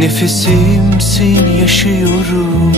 Nefesimsin yaşıyorum.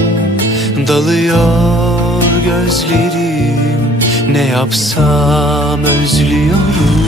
Dalıyor gözlerim. Ne yapsam özlüyorum.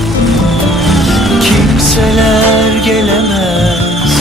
Kimseler gelemez.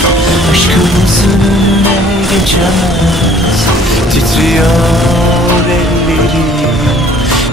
Aşkımızın önüne geçemez. Titriyor ellerim.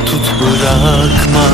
Tut bırakma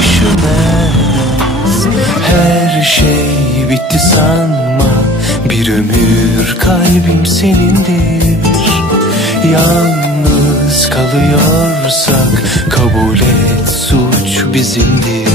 üşümez Her şey bitti sanma. Bir ömür kalbim senindir. Yalnız kalıyorsak Kabul et suç bizimdir.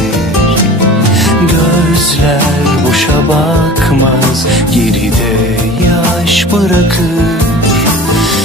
Gözler boşa bakmaz Geride yaş bırakır.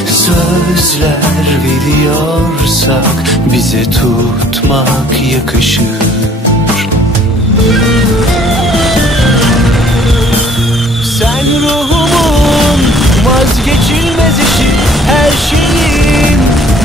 Sözler veriyorsak Bize tutmak yakışır Her şeyim.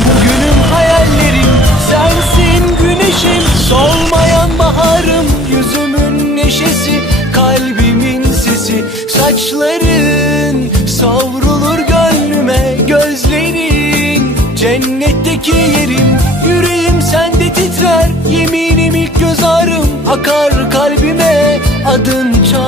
Bugünüm hayallerim Sensin güneşim. Solmayan baharım Yüzümün neşesi Kalbimin sesi. Saçların Savrulur gönlüme Gözlerin. Cennetteki yerim Yüreğim sende titrer. Yeminim ilk göz ağrım Akar kalbime Adın Çağlayan'ım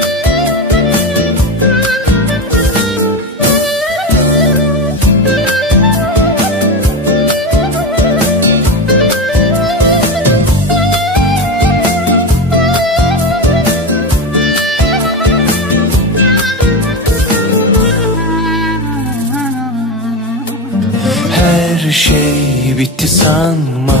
şey bitti sanma.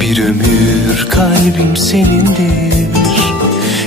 Bir ömür kalbim senindir.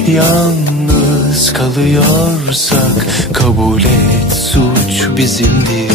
Yalnız kalıyorsak Kabul et suç bizimdir.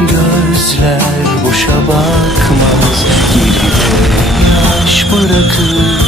Gözler boşa bakmaz Geride yaş bırakır.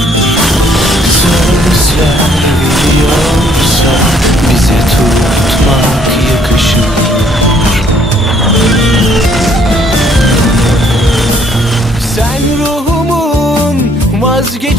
Sözler veriyorsa Bize tutmak yakışır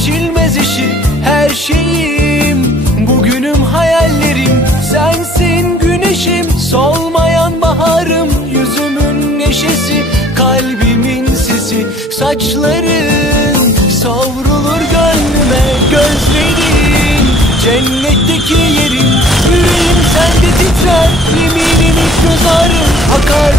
vazgeçilmez işi Her şeyim. Bugünüm hayallerim Sensin güneşim. Solmayan baharım Yüzümün neşesi. Kalbimin sesi Saçların. Savrulur gönlüme Gözlerin Cennetteki yerim Yüreğim sende titrer. Yeminim ilk göz ağrım Akar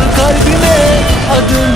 kalbime. Adın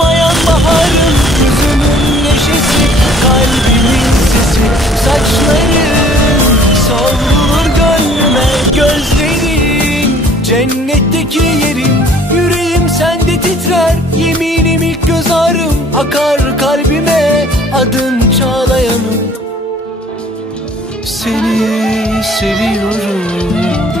seviyorum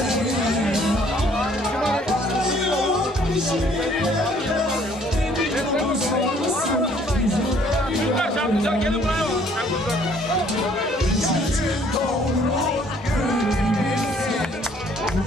Çocuklar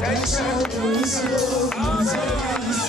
Yaşadığımız yok güzeliz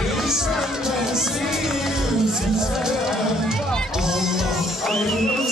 Hiç benden seni Allah ayrılmaz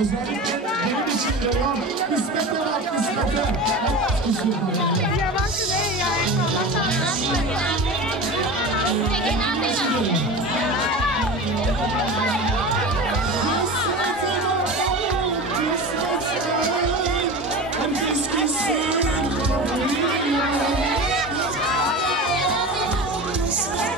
Özellikle benim için de ya kısmete bak kısmete.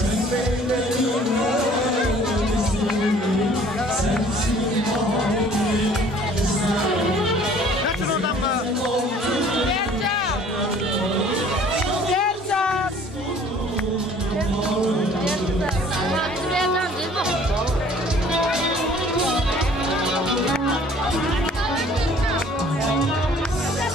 Baby.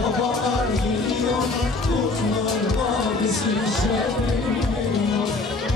Babalar geliyor, kurtlar bizi şerrediyor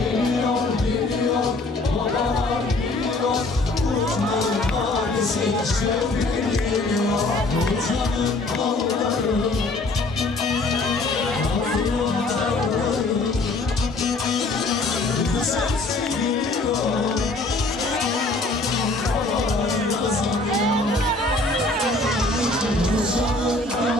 Geliyor, geliyor, babalar geliyor, kurtlar bizi şerrediyor Hocanın dalları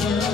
love.